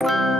you